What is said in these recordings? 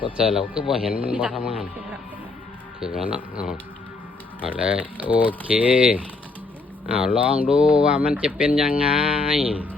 กดใจเราก็บ่เห็นมันบ่ทำงานถึงแล้วถึงแล้วถึงแล้วเนาะเอาเอาเลย โอเคอ้าวลองดูว่ามันจะเป็นยังไงของ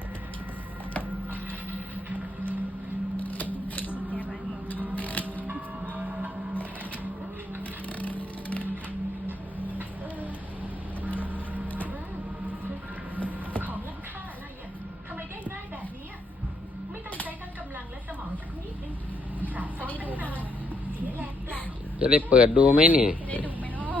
จะได้เปิดดูไหมนี่ได้ดูไหมเนาะ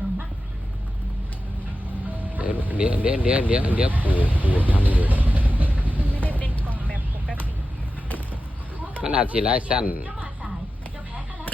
ลงมาเดี๋ยวเดี๋ยวเดี๋ยวเดี๋ยวเดี๋ยวเดี๋ยวปู่ปู่ทำอยู่ไม่ได้เป็นกล่องแบบปกติ มันอาจสิร้ายสั้น เจ้ามาสายเจ้าแพ้กันแล้ว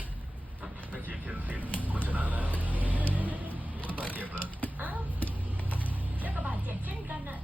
เป็นเสียงเทียนซินคุณชนะแล้วคุณบาดเจ็บเหรอ อ้าวเจ้ากระบาดเจ็บเช่นกันน่ะ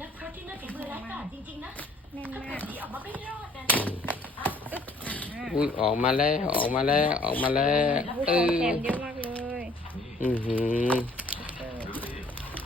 นักพรตที่น่าฝีมือ ร้ายกาจจริงๆนะแน่นถ้าเกิมากดหนีออกมาไม่รอดนะอ่าอุ้ยออกมาแล้วออกมาแล้วออกมาแล้วเอของอแถมเยอะมากเลยอือหือเออ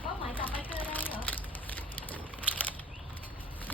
เป้าหมายต่อไปคืออะไรเหรอ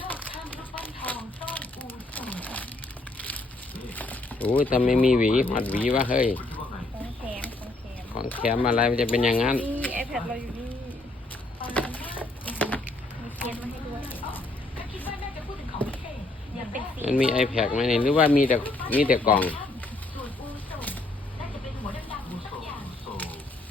ลอดถ้ำรูปปั้นทองซ่อนอูสูงโอ้ยทำไมมีหวีหัดหวีวะเฮ้ยคุณคิดว่าไงของแถมของแถมของแถมอะไรมันจะเป็นอย่างนั้นนี่ iPad เราอยู่นี่ตอนนั้นน่ะมีเทียนมาให้ด้วย มันมี iPad ไหมเนี่ยหรือว่ามีแต่มีแต่กล่อง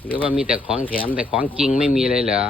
หรือว่ามีแต่ของแถมแต่ของจริงไม่มีเลยเหรอ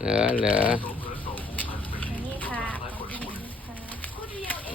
เหรอเหรอ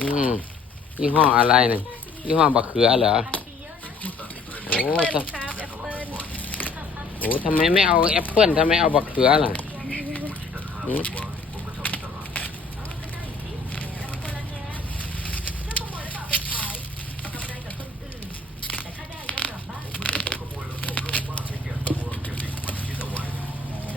อืมยี่ห้ออะไรเนี่ยยี่ห้อบักเขือเหรอโอ้โหทำไมไม่เอาแอปเปิลทำไมเอาบักเขือล่ะ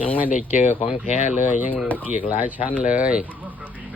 ยังไม่ได้เจอของแท้เลย ยังอีกหลายชั้นเลย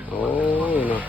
โอ้ยเนาะ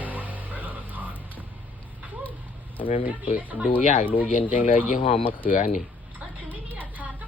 ทำไมมันดูยากดูเย็นจังเลย ยี่ห้อมะเขือนี่เออถึงไม่มีหลักฐานก็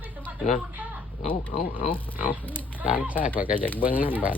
เอ้าเอาเอาเอาเอาร้านซ้ายข่อยก็อยากเบิ้งน้ำบาน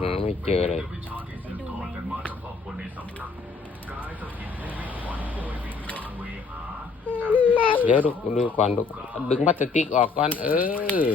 หาไม่เจอเลยวิชาที่สืบทอดกันมาเฉพาะคนในสำนักกายสกิดนิมิตขวัญโวยวิญญาณเวหาจากที่เดี๋ยวดูดูก่อนดูดึงพลาสติกออกก่อน เออ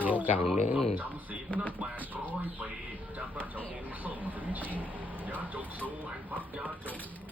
เดี๋ยวกังหนึ่งจำศีลนับแปดร้อยปีจากราชวงศ์ส่งถึงชิงยงกาจก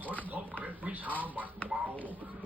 ค้นพบเคล็ดวิชาหมัดเบา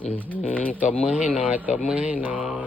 อือหือตบมือให้หน่อย ตบมือให้หน่อย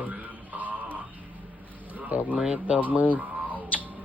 ตบมือ ตบมือ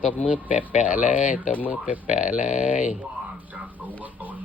ตบมือแปะๆเลย ตบมือแปะๆเลยเอางจากตัวตน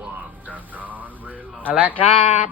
ว่างจากการเวละครับ